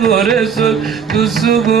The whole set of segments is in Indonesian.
go resul kusugu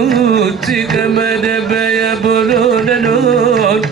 tikamade beya bololelol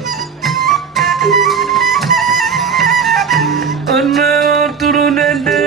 anna turunede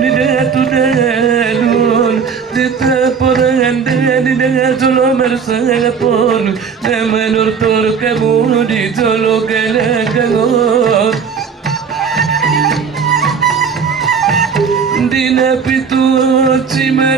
nide tudelul dita porende nide tulo mersele pon. De menor torke budi toloke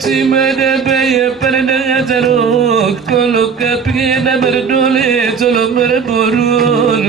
timada baya parada azarok kolok kapina berdole tolok berborun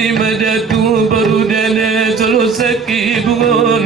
imada tu barudane tolok sakibun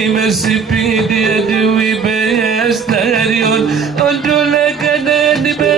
imasipi dia dewi baya starion odole kada dibe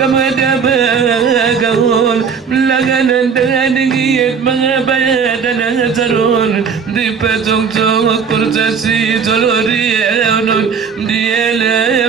kamada bagaul belaganan dengan dingit mga bayad na azarok Ripe tong tong kur tasi dolori e onum diele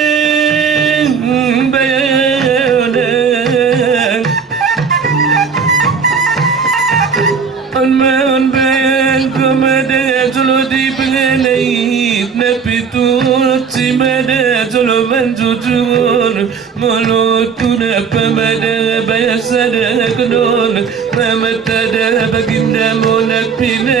Rabbime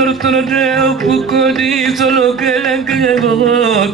nortanade upukodi sologelengye bo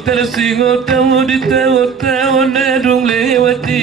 tersingo tamudi tevo tevo ne dungle vati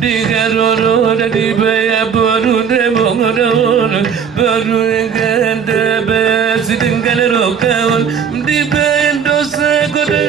digaro ro dadi baya boru de mongoro boru gende be sitingale ro kaon di bendo se gode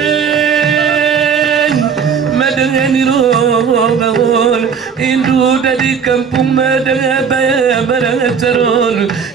madenge niro gawon indu dadi kampung madenge baya barang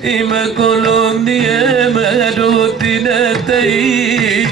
İme kolum diyeme rutine değil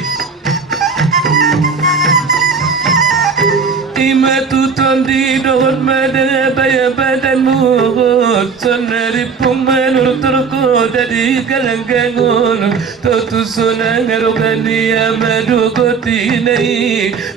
İme tutan di doğut mede beye beden muhut. Söneri pumme nur turku dedi gelen gengun. Totu sunen erugen diyeme rutine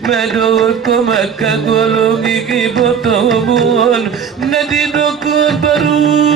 Medout kumakka kolum iki botobun Nedi dokut barut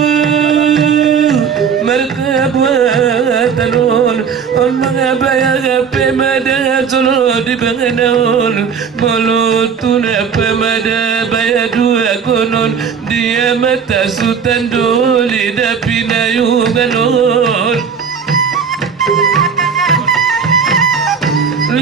مركب وتلول أما بيا غب مدا زلود بنول مولود تنب مدا بيا دوا كنون dia mata sultan doli dapina yuganon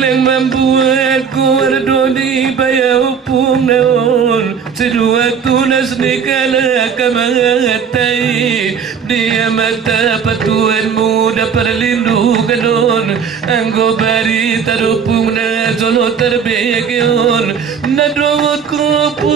Leng membuatku berdoni bayar upung naon Sedua tunas nikala kamatai Diamakta patuanmu dapat lindungan Engkau beri tarupung na zolo terbegion Nadrawat kupung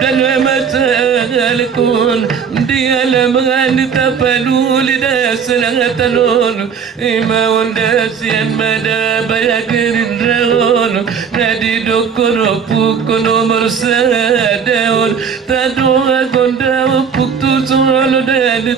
Dalwa matalkun Dialam ganita panuli dasanatanon Ima undas yang mada bayakirin raon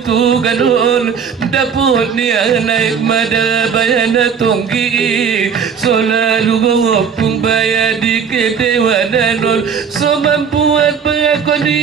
tuganon Dapot niya naik mada bayana tonggi Solalu gopung bayadi kedewa danon So membuat pengakoni.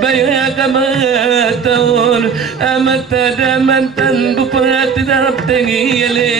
Bayar kamataon Amat ada mantan bupati dalam tengi yale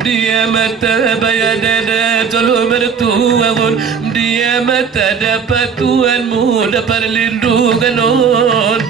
Dia mata bayar dada Jolo mertuaon Dia mata dapat Tuhanmu dapat lindungan on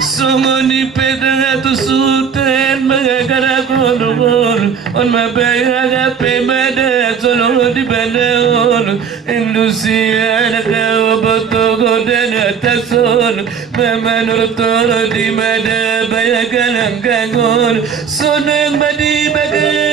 Sungguh ni pedang atu sultan mengagara konon On mabayang ape mada tolong di banaon Indusia nakau botogo dan atason Mama nur toro di mada bayagan anggangon Sonang badi bagan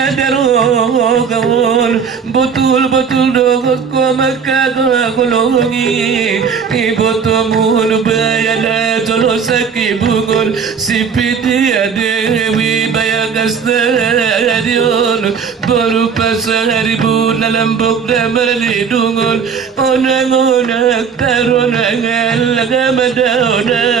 mengadaro kawan betul betul dogot ko makado kolongi iboto mun bayana jolo saki bungon sipiti adewi bayagas stadion baru pasari buna lambok damali dungon onang onak taronangan lagamadaonak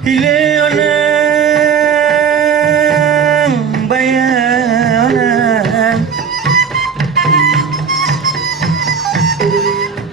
Hileonang bayanan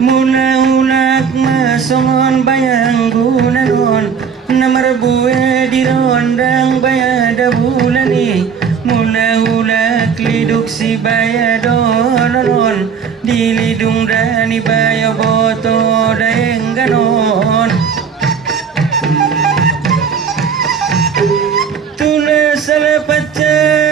Muna unak masongon bayang gunanon. Namar buwe di rondang bayada bulani Muna ulak liduk si bayadononon Di lidung dani baya boto daeng ganon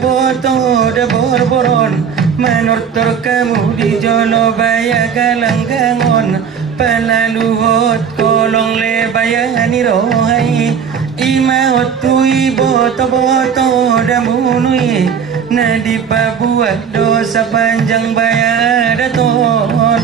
da borboron Manortor kamu di jolo baya galanggangon. Palaluhot kolong le baya ni rohai Ima otui boto boto da munui Na dipabuat dosa panjang bayar daton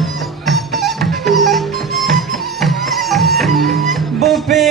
Bupe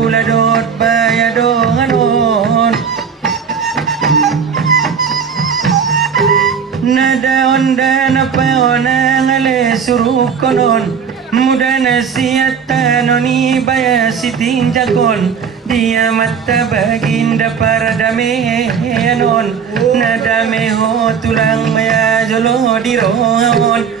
na paona ngale suruh konon Muda nasihat noni baya sitin jakon Dia mata baginda para damenon Nada meho tulang maya jolo di rohon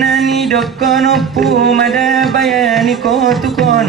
nani dokon oppu mada bayani ko tukon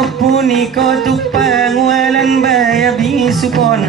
oppu ni ko tupangualan baya bisukon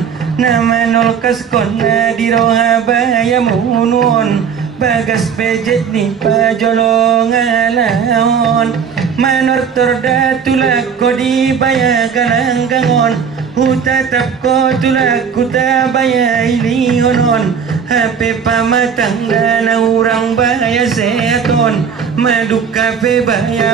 namanol kaskon na diroha baya munuon. Bagas pejet ni pajolong alaon manor torda tulak ko di baya galanggangon Hutatap ko tulak kuta baya ilingonon HP pamatang na urang baya seton Maduk kafe baya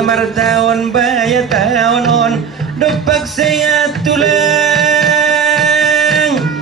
martaon baya taonon Dopak saya tulang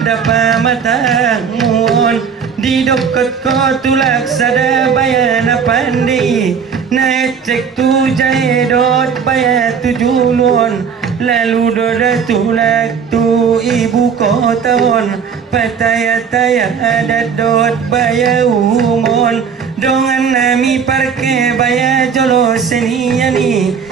Dapa matang muon Di dokot ko tulak sada baya na pandi Na ecek tu jahe dot baya tu julun Lalu doda tulak tu ibu kota on Pataya-taya ada dot baya umon Dongan nami parke baya jolo seniani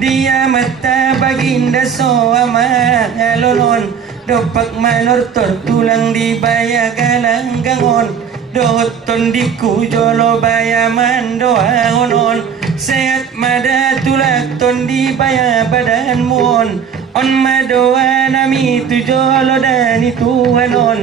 Dia mata baginda so ama alonon Dopak manor tulang di baya galang gangon. Doton di kujolo baya mandoa onon Sehat mada tulak ton di baya badan mon On nami tu jolo dani tuanon.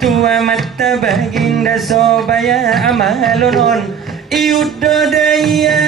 Tua mata baginda so baya amalonon. Iudo daya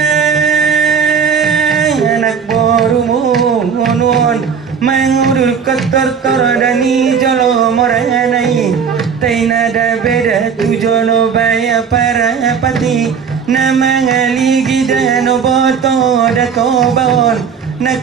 anak boru monon Mangurul kotor tor dani jolo moranai. Taina da beda tu jolo baya para pati. Nama ngaligi dano boto da tobaon Mi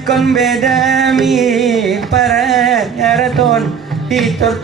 para araton Hitor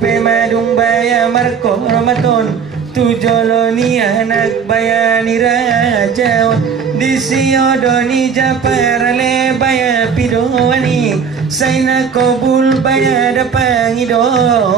pe madung baya marko romaton. Tu jolo ni anak baya ni raja Di siodo ni japara le baya pidowani. Saina kobul baya da pangido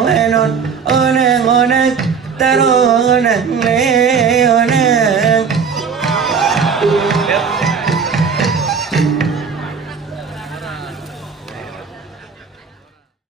anon Onang onak taronang le